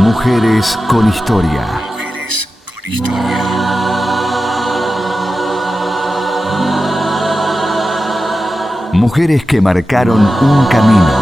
Mujeres con historia. Mujeres con historia. Mujeres que marcaron un camino.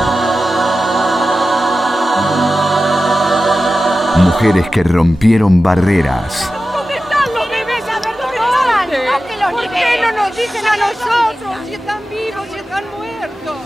Mujeres que rompieron barreras. ¿Dónde están los bebés adolescentes? ¿Por qué no nos dicen a nosotros si están vivos, si están muertos?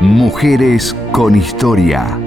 Mujeres con. Historia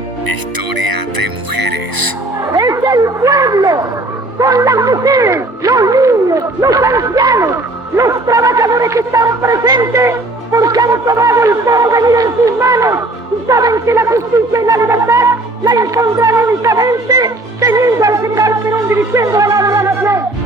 los ancianos, los trabajadores que están presentes porque han tomado el poder en sus manos y saben que la justicia y la libertad la impondrán únicamente teniendo al general Perón dirigiendo a la nación.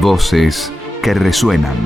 Voces que resuenan.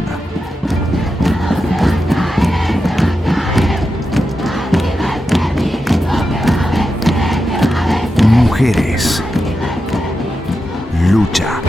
Mujeres. Lucha.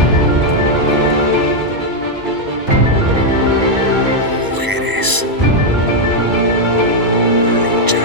Mujeres. Lucha.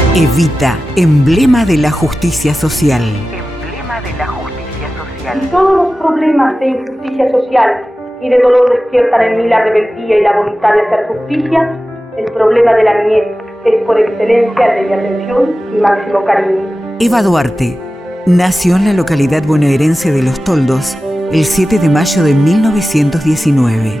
Evita, emblema de la justicia social. emblema de la justicia social. Y todos los problemas de injusticia social y de dolor despiertan en mí la rebeldía y la voluntad de hacer justicia, el problema de la niñez es por excelencia el de mi atención y máximo cariño. Eva Duarte nació en la localidad bonaerense de Los Toldos el 7 de mayo de 1919.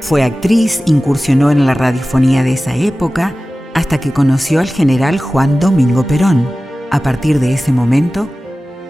Fue actriz, incursionó en la radiofonía de esa época hasta que conoció al general Juan Domingo Perón. A partir de ese momento,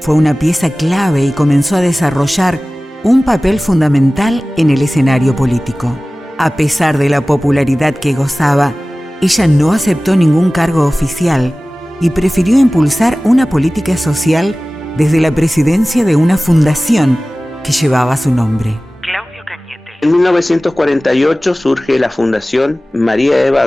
fue una pieza clave y comenzó a desarrollar un papel fundamental en el escenario político. A pesar de la popularidad que gozaba, ella no aceptó ningún cargo oficial y prefirió impulsar una política social desde la presidencia de una fundación que llevaba su nombre. Claudio Cañete. En 1948 surge la Fundación María Eva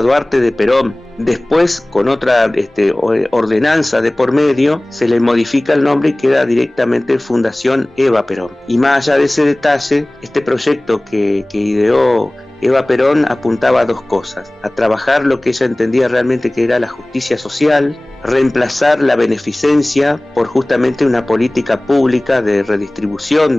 Duarte de Perón. Después, con otra este, ordenanza de por medio, se le modifica el nombre y queda directamente Fundación Eva Perón. Y más allá de ese detalle, este proyecto que, que ideó Eva Perón apuntaba a dos cosas, a trabajar lo que ella entendía realmente que era la justicia social, reemplazar la beneficencia por justamente una política pública de redistribución,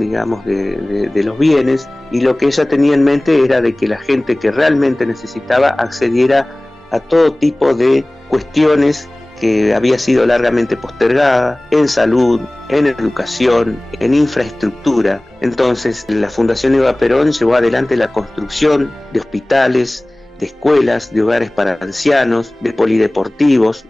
digamos, de, de- de los bienes, y lo que ella tenía en mente era de que la gente que realmente necesitaba accediera a todo tipo de cuestiones que había sido largamente postergada en salud, en educación, en infraestructura. Entonces, la Fundación Eva Perón llevó adelante la construcción de hospitales, de escuelas, de hogares para ancianos, de polideportivos,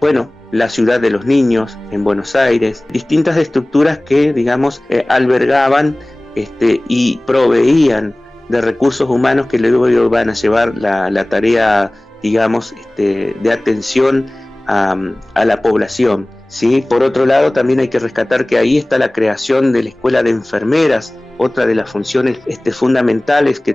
bueno, la ciudad de los niños en Buenos Aires, distintas estructuras que, digamos, eh, albergaban este, y proveían de recursos humanos que luego iban a llevar la, la tarea, digamos, este, de atención a, la población. ¿sí? Por otro lado, también hay que rescatar que ahí está la creación de la escuela de enfermeras, otra de las funciones este, fundamentales que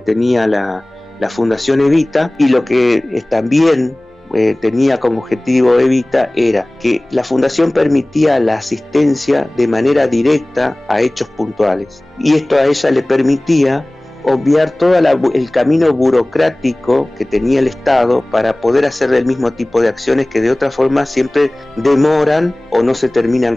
tenía la, la Fundación Evita, y lo que eh, también eh, tenía como objetivo Evita era que la fundación permitía la asistencia de manera directa a hechos puntuales. Y esto a ella le permitía obviar todo el camino burocrático que tenía el Estado para poder hacer el mismo tipo de acciones que de otra forma siempre demoran o no se terminan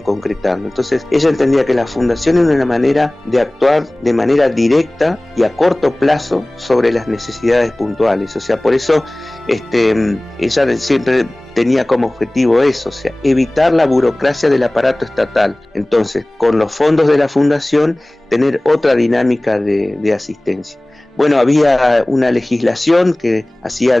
concretando. Entonces ella entendía que la fundación era una manera de actuar de manera directa y a corto plazo sobre las necesidades puntuales. O sea, por eso este, ella siempre tenía como objetivo eso, o sea, evitar la burocracia del aparato estatal. Entonces, con los fondos de la fundación, tener otra dinámica de, de asistencia. Bueno, había una legislación que hacía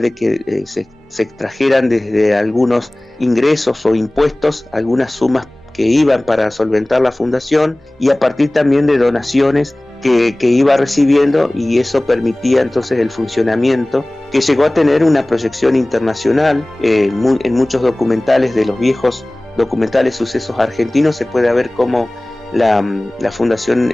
de que eh, se, se extrajeran desde algunos ingresos o impuestos algunas sumas que iban para solventar la fundación y a partir también de donaciones que, que iba recibiendo y eso permitía entonces el funcionamiento que llegó a tener una proyección internacional. Eh, en muchos documentales de los viejos documentales sucesos argentinos se puede ver cómo la, la Fundación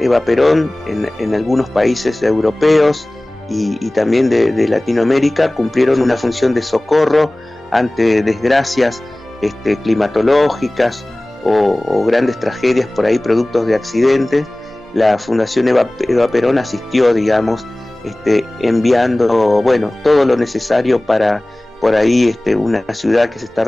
Eva Perón en, en algunos países europeos y, también de, de Latinoamérica cumplieron una función de socorro ante desgracias este, climatológicas o, o grandes tragedias por ahí productos de accidentes. La Fundación Eva, Eva Perón asistió, digamos, este, enviando bueno, todo lo necesario para por ahí este, una ciudad que se, está,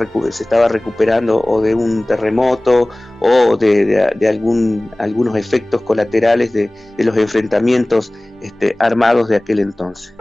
se estaba recuperando o de un terremoto o de, algún, algunos efectos colaterales de, los enfrentamientos este, armados de aquel entonces.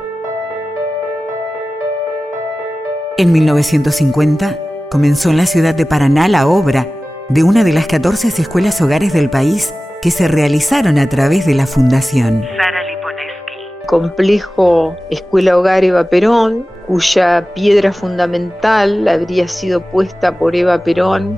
En 1950 comenzó en la ciudad de Paraná la obra de una de las 14 escuelas hogares del país que se realizaron a través de la Fundación. Sara Liponeski. Complejo Escuela Hogar Eva Perón, cuya piedra fundamental habría sido puesta por Eva Perón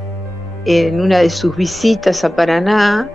en una de sus visitas a Paraná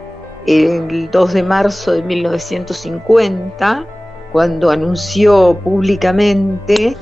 el 2 de marzo de 1950, cuando anunció públicamente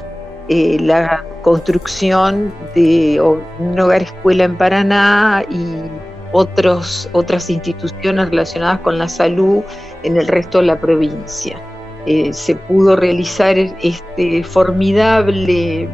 eh, la construcción de un hogar escuela en Paraná y otros, otras instituciones relacionadas con la salud en el resto de la provincia. Eh, se pudo realizar este formidable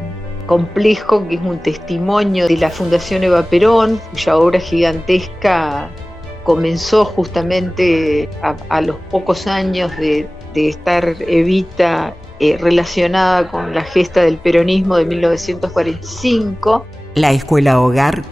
complejo que es un testimonio de la Fundación Eva Perón, cuya obra gigantesca comenzó justamente a, los pocos años de, estar Evita eh, relacionada con la gesta del peronismo de 1945. La escuela hogar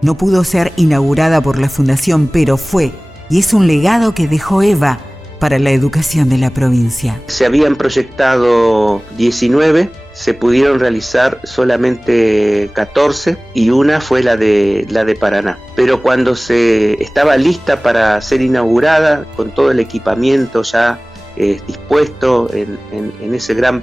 no pudo ser inaugurada por la Fundación, pero fue y es un legado que dejó Eva para la educación de la provincia. Se habían proyectado 19, se pudieron realizar solamente 14 y una fue la de, la de Paraná. Pero cuando se estaba lista para ser inaugurada, con todo el equipamiento ya eh, dispuesto en, en ese gran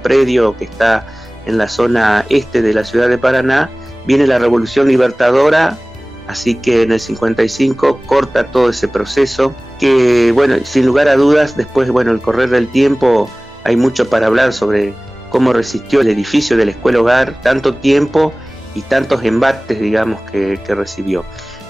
predio que está en la zona este de la ciudad de Paraná, viene la Revolución Libertadora Así que en el 55 corta todo ese proceso que, bueno, sin lugar a dudas, después, bueno, el correr del tiempo hay mucho para hablar sobre cómo resistió el edificio de la escuela hogar tanto tiempo y tantos embates, digamos, que, recibió.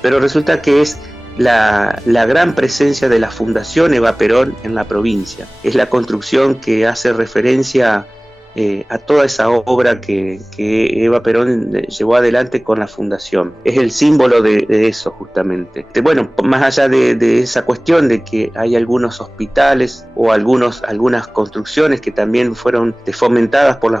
Pero resulta que es la, la, gran presencia de la Fundación Eva Perón en la provincia. Es la construcción que hace referencia eh, a toda esa obra que, Eva Perón llevó adelante con la fundación. Es el símbolo de, eso justamente. Bueno, más allá de, esa cuestión de que hay algunos hospitales o algunos, algunas construcciones que también fueron fomentadas por la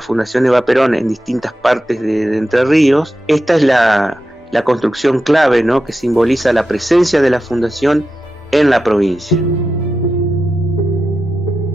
Fundación Eva Perón en distintas partes de, Entre Ríos, esta es la, la construcción clave ¿no? que simboliza la presencia de la fundación en la provincia.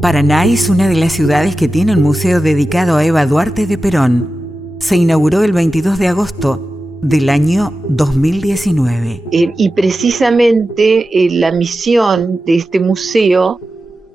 Paraná es una de las ciudades que tiene un museo dedicado a Eva Duarte de Perón. Se inauguró el 22 de agosto del año 2019. Eh, y precisamente eh, la misión de este museo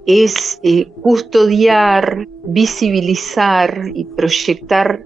es eh, custodiar, visibilizar y proyectar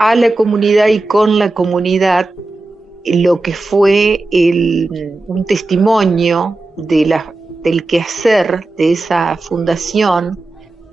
a la comunidad y con la comunidad lo que fue un testimonio de la del quehacer de esa fundación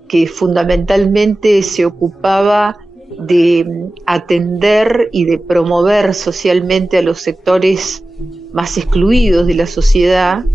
que fundamentalmente se ocupaba de atender y de promover socialmente a los sectores más excluidos de la sociedad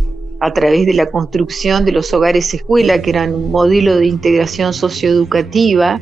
a través de la construcción de los hogares escuela, que eran un modelo de integración socioeducativa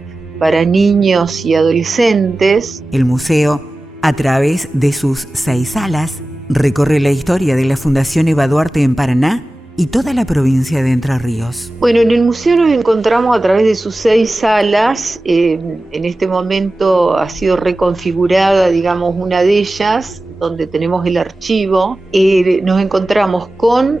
para niños y adolescentes. El museo, a través de sus seis salas, recorre la historia de la Fundación Eva Duarte en Paraná y toda la provincia de Entre Ríos. Bueno, en el museo nos encontramos a través de sus seis salas. Eh, en este momento ha sido reconfigurada, digamos, una de ellas, donde tenemos el archivo. Eh, nos encontramos con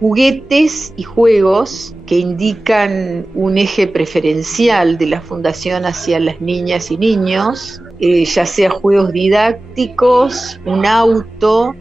juguetes y juegos que indican un eje preferencial de la fundación hacia las niñas y niños, eh, ya sea juegos didácticos, un auto,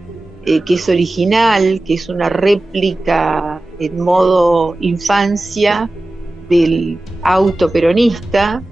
eh, que es original, que es una réplica en modo infancia del auto peronista,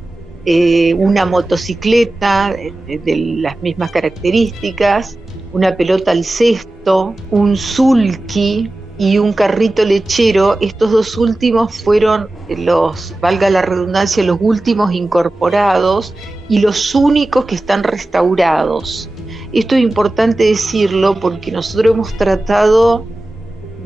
eh, una motocicleta de, las mismas características, una pelota al cesto, un sulky y un carrito lechero. Estos dos últimos fueron los, valga la redundancia, los últimos incorporados y los únicos que están restaurados. Esto es importante decirlo porque nosotros hemos tratado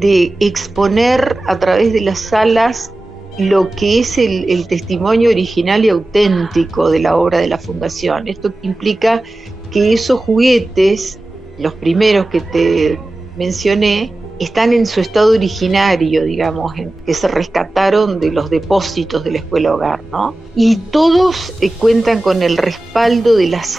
de exponer a través de las salas lo que es el, testimonio original y auténtico de la obra de la Fundación. Esto implica que esos juguetes, los primeros que te mencioné, están en su estado originario, digamos, que se rescataron de los depósitos de la escuela hogar, ¿no? Y todos eh, cuentan con el respaldo de las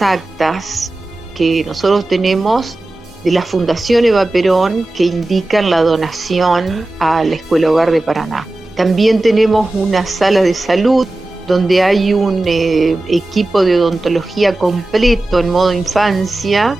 actas que nosotros tenemos de la Fundación Eva Perón que indican la donación a la Escuela Hogar de Paraná. También tenemos una sala de salud donde hay un eh, equipo de odontología completo en modo infancia,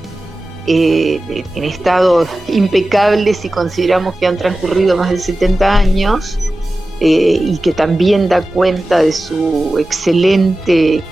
eh, en estado impecable si consideramos que han transcurrido más de 70 años eh, y que también da cuenta de su excelente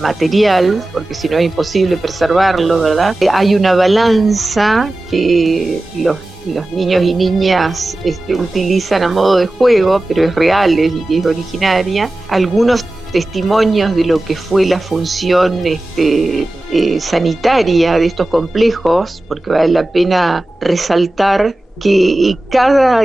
material, porque si no es imposible preservarlo, ¿verdad? hay una balanza que los niños y niñas este, utilizan a modo de juego, pero es real y es originaria. Algunos testimonios de lo que fue la función este, eh, sanitaria de estos complejos, porque vale la pena resaltar que cada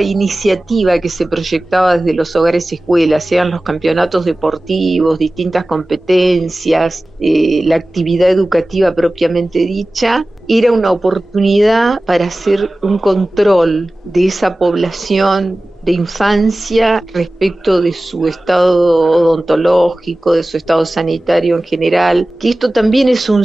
iniciativa que se proyectaba desde los hogares escuelas, sean los campeonatos deportivos, distintas competencias, eh, la actividad educativa propiamente dicha, era una oportunidad para hacer un control de esa población de infancia respecto de su estado odontológico, de su estado sanitario en general, que esto también es un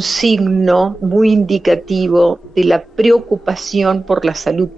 signo muy indicativo de la preocupación por la salud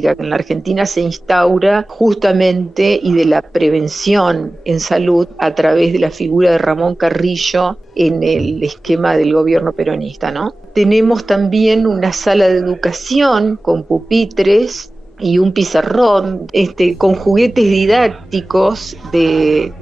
que en la Argentina se instaura justamente y de la prevención en salud a través de la figura de Ramón Carrillo en el esquema del gobierno peronista, ¿no? Tenemos también una sala de educación con pupitres y un pizarrón este, con juguetes didácticos de,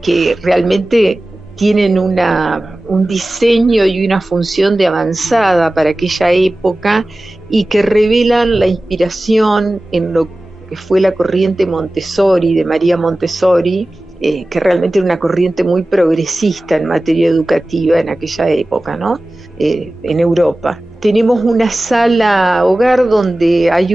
que realmente tienen una, un diseño y una función de avanzada para aquella época y que revelan la inspiración en lo que fue la corriente Montessori, de María Montessori, eh, que realmente era una corriente muy progresista en materia educativa en aquella época, ¿no? Eh, en Europa. Tenemos una sala hogar donde hay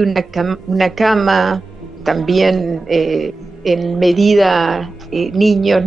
una, una cama también eh, en medida niños,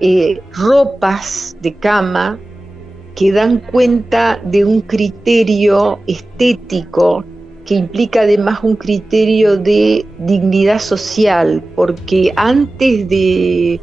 niña, ropas de cama que dan cuenta de un criterio estético que implica además un criterio de dignidad social, porque antes de,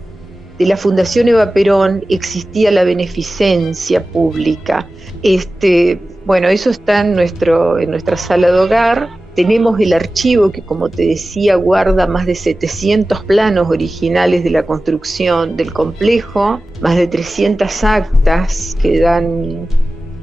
la Fundación Eva Perón existía la beneficencia pública. Este, bueno, eso está nuestro, en nuestra sala de hogar. Tenemos el archivo que, como te decía, guarda más de 700 planos originales de la construcción del complejo, más de 300 actas que dan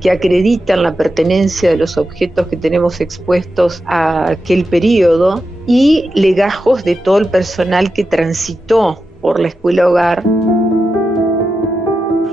que acreditan la pertenencia de los objetos que tenemos expuestos a aquel periodo y legajos de todo el personal que transitó por la escuela hogar.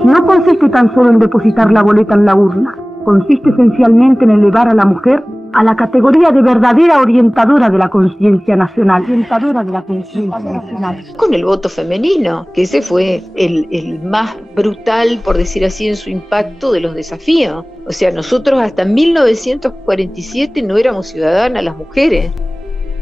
No consiste tan solo en depositar la boleta en la urna, consiste esencialmente en elevar a la mujer a la categoría de verdadera orientadora de la conciencia nacional. Orientadora de la conciencia nacional. Con el voto femenino, que ese fue el, el, más brutal, por decir así, en su impacto de los desafíos. O sea, nosotros hasta 1947 no éramos ciudadanas las mujeres.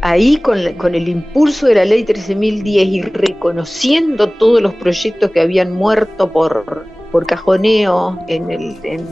Ahí con, con el impulso de la ley 13.010 y reconociendo todos los proyectos que habían muerto por, por cajoneo en el, en,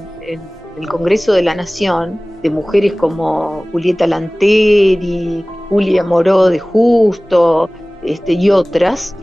el Congreso de la Nación, de mujeres como Julieta Lanteri, Julia Moró de Justo este, y otras,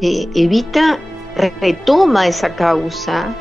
eh, Evita retoma esa causa,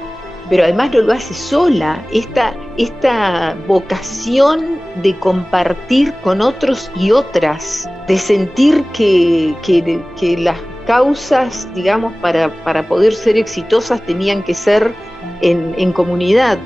pero además no lo hace sola. Esta, esta vocación de compartir con otros y otras, de sentir que, que, las causas, digamos, para, para, poder ser exitosas tenían que ser en, en comunidad,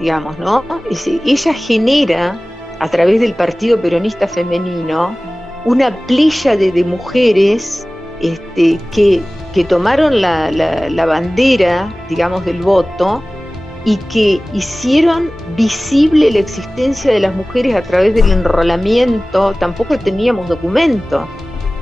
digamos, ¿no? ella genera, a través del Partido Peronista Femenino, una playa de, mujeres este, que, que, tomaron la, la, bandera, digamos, del voto y que hicieron visible la existencia de las mujeres a través del enrolamiento. Tampoco teníamos documento,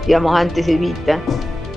digamos, antes de Vita.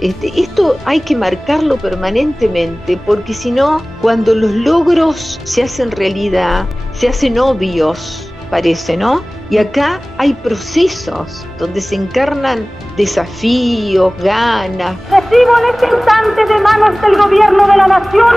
Este, esto hay que marcarlo permanentemente porque si no, cuando los logros se hacen realidad, se hacen obvios, parece, ¿no? Y acá hay procesos donde se encarnan desafíos, ganas. Recibo en este instante de manos del gobierno de la nación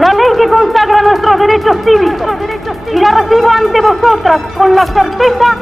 la ley que consagra nuestros derechos cívicos y la recibo ante vosotras con la certeza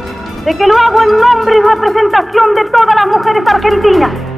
de que lo hago en nombre y representación de todas las mujeres argentinas.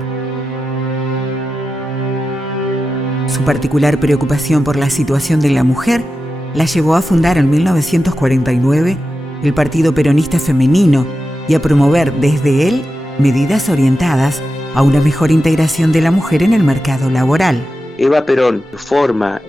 Su particular preocupación por la situación de la mujer la llevó a fundar en 1949 el Partido Peronista Femenino y a promover desde él medidas orientadas a una mejor integración de la mujer en el mercado laboral. Eva Perón forma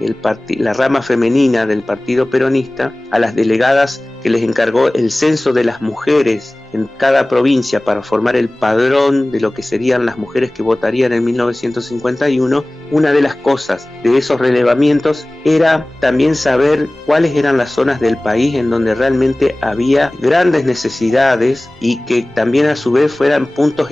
la rama femenina del Partido Peronista a las delegadas que les encargó el censo de las mujeres en cada provincia para formar el padrón de lo que serían las mujeres que votarían en 1951, una de las cosas de esos relevamientos era también saber cuáles eran las zonas del país en donde realmente había grandes necesidades y que también a su vez fueran puntos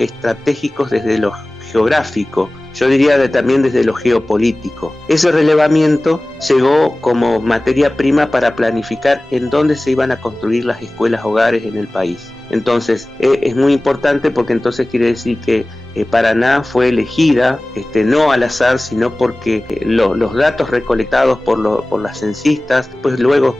estratégicos desde lo geográfico yo diría también desde lo geopolítico. Ese relevamiento llegó como materia prima para planificar en dónde se iban a construir las escuelas hogares en el país. Entonces e, es muy importante porque entonces quiere decir que eh, Paraná fue elegida este, no al azar, sino porque eh, los datos recolectados por, por las censistas, pues luego,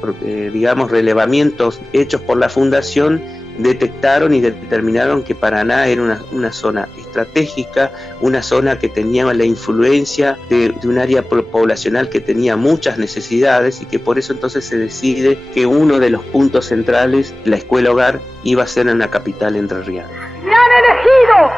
eh, digamos, relevamientos hechos por la fundación, detectaron y determinaron que Paraná era una, zona estratégica, una zona que tenía la influencia de, un área poblacional que tenía muchas necesidades y que por eso entonces se decide que uno de los puntos centrales, la escuela hogar, iba a ser en la capital entrerriana. ¡Me han elegido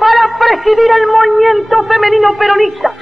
para presidir el movimiento femenino peronista!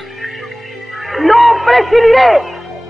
¡Lo presidiré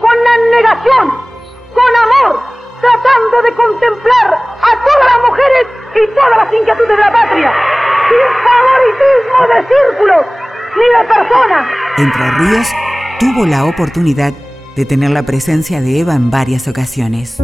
con abnegación, con amor! Tratando de contemplar a todas las mujeres y todas las inquietudes de la patria, sin favoritismo de círculos ni de personas. Entre Ríos tuvo la oportunidad de tener la presencia de Eva en varias ocasiones.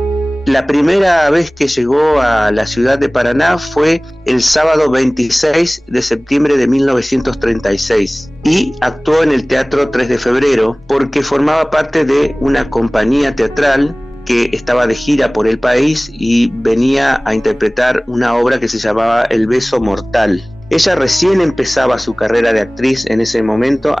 La primera vez que llegó a la ciudad de Paraná fue el sábado 26 de septiembre de 1936 y actuó en el Teatro 3 de Febrero porque formaba parte de una compañía teatral que estaba de gira por el país y venía a interpretar una obra que se llamaba El beso mortal. Ella recién empezaba su carrera de actriz en ese momento,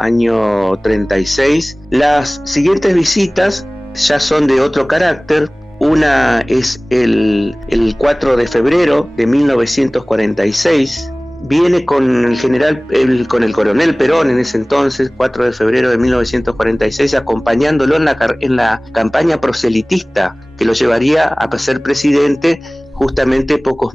año 36. Las siguientes visitas ya son de otro carácter una es el, 4 de febrero de 1946, viene con el general, con el coronel Perón en ese entonces, 4 de febrero de 1946, acompañándolo en la, en la campaña proselitista que lo llevaría a ser presidente justamente pocos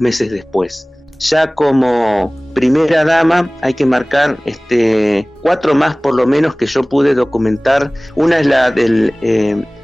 meses después. Ya como primera dama hay que marcar este, cuatro más por lo menos que yo pude documentar. Una es la del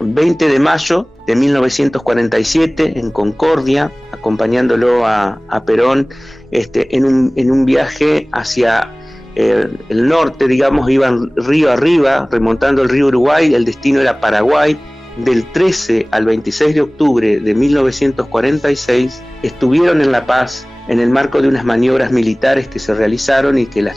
20 eh, de mayo de 1947 en Concordia, acompañándolo a, Perón este, en, un, en, un, viaje hacia eh, el norte, digamos, iban río arriba, remontando el río Uruguay, el destino era Paraguay. Del 13 al 26 de octubre de 1946 estuvieron en La Paz en el marco de unas maniobras militares que se realizaron y que las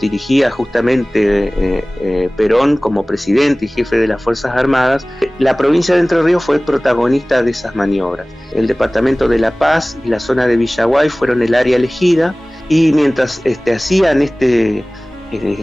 dirigía justamente eh, eh, Perón como presidente y jefe de las Fuerzas Armadas, la provincia de Entre Ríos fue protagonista de esas maniobras. El departamento de La Paz y la zona de Villaguay fueron el área elegida y mientras este, hacían este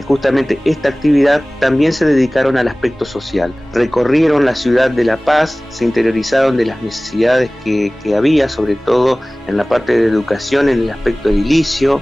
justamente esta actividad también se dedicaron al aspecto social. Recorrieron la ciudad de La Paz, se interiorizaron de las necesidades que, había, sobre todo en la parte de educación, en el aspecto edilicio,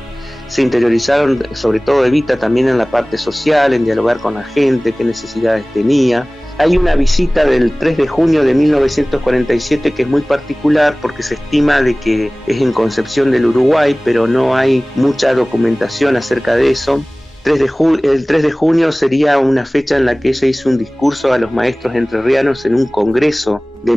se interiorizaron sobre todo Evita también en la parte social, en dialogar con la gente, qué necesidades tenía. Hay una visita del 3 de junio de 1947 que es muy particular porque se estima de que es en Concepción del Uruguay, pero no hay mucha documentación acerca de eso el 3 de junio sería una fecha en la que ella hizo un discurso a los maestros entrerrianos en un congreso de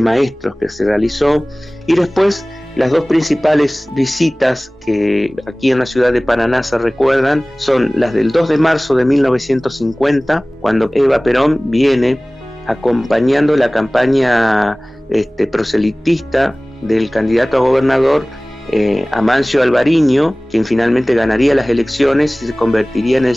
maestros que se realizó. Y después las dos principales visitas que aquí en la ciudad de Paraná se recuerdan son las del 2 de marzo de 1950, cuando Eva Perón viene acompañando la campaña este, proselitista del candidato a gobernador eh, Amancio Alvariño, quien finalmente ganaría las elecciones y se convertiría en el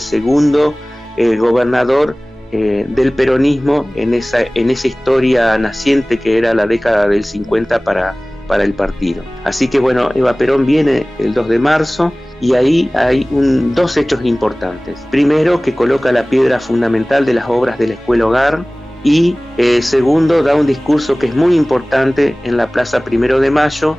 segundo eh, gobernador eh, del peronismo en esa, historia naciente que era la década del 50 para, el partido. Así que bueno, Eva Perón viene el 2 de marzo y ahí hay dos hechos importantes. Primero, que coloca la piedra fundamental de las obras de la escuela hogar, y eh, segundo da un discurso que es muy importante en la Plaza Primero de Mayo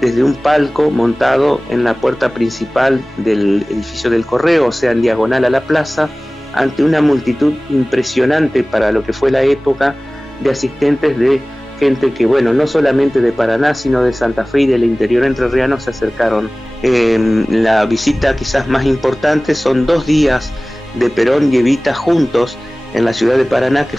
desde un palco montado en la puerta principal del edificio del correo, o sea, en diagonal a la plaza, ante una multitud impresionante para lo que fue la época de asistentes de gente que, bueno, no solamente de Paraná, sino de Santa Fe y del interior entrerriano se acercaron. la visita quizás más importante son dos días de Perón y Evita juntos en la ciudad de Paraná, que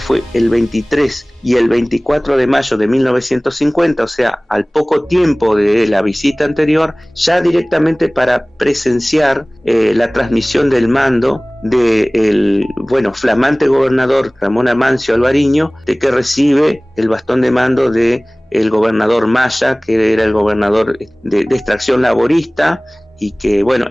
fue el 23 y el 24 de mayo de 1950, o sea, al poco tiempo de la visita anterior, ya directamente para presenciar eh, la transmisión del mando del bueno, flamante gobernador Ramón Amancio Alvariño, de que recibe el bastón de mando de el gobernador Maya, que era el gobernador de, extracción laborista y que, bueno,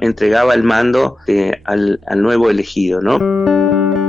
entregaba el mando eh, al, al nuevo elegido, ¿no?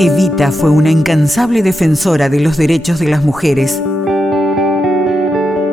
Evita fue una incansable defensora de los derechos de las mujeres.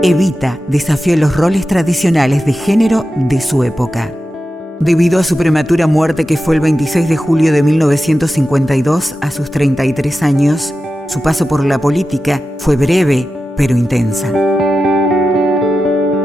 Evita desafió los roles tradicionales de género de su época. Debido a su prematura muerte que fue el 26 de julio de 1952 a sus 33 años, su paso por la política fue breve pero intensa.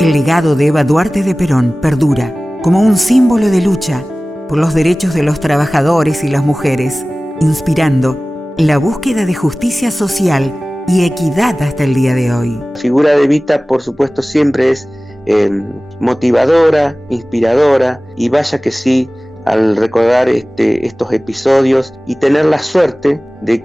El legado de Eva Duarte de Perón perdura como un símbolo de lucha por los derechos de los trabajadores y las mujeres inspirando la búsqueda de justicia social y equidad hasta el día de hoy. La figura de Vita, por supuesto, siempre es em, motivadora, inspiradora y vaya que sí, al recordar este, estos episodios y tener la suerte de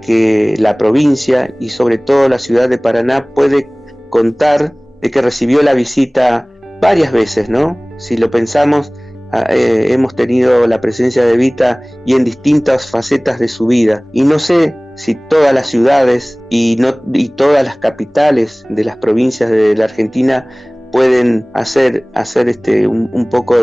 que la provincia y sobre todo la ciudad de Paraná puede contar de que recibió la visita varias veces, ¿no? Si lo pensamos, eh, hemos tenido la presencia de Vita y en distintas facetas de su vida. Y no sé si todas las ciudades y, no, y todas las capitales de las provincias de la Argentina pueden hacer, hacer este, un, poco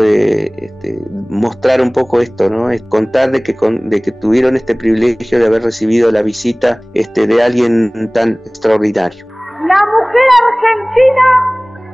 de este, mostrar un poco esto, ¿no? Es contar de que, de que tuvieron este privilegio de haber recibido la visita este, de alguien tan extraordinario. La mujer argentina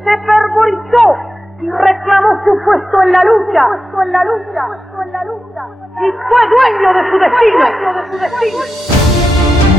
se fervorizó reclamó su puesto en la lucha, en la lucha, y fue dueño de su destino.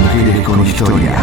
Mujeres con historia.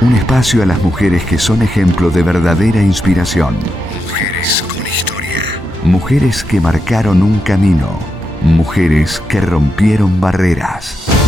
Un espacio a las mujeres que son ejemplo de verdadera inspiración. Mujeres con historia. Mujeres que marcaron un camino. Mujeres que rompieron barreras.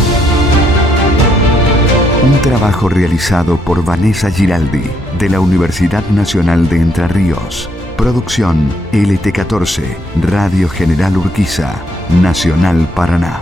Un trabajo realizado por Vanessa Giraldi de la Universidad Nacional de Entre Ríos. Producción LT14, Radio General Urquiza, Nacional Paraná.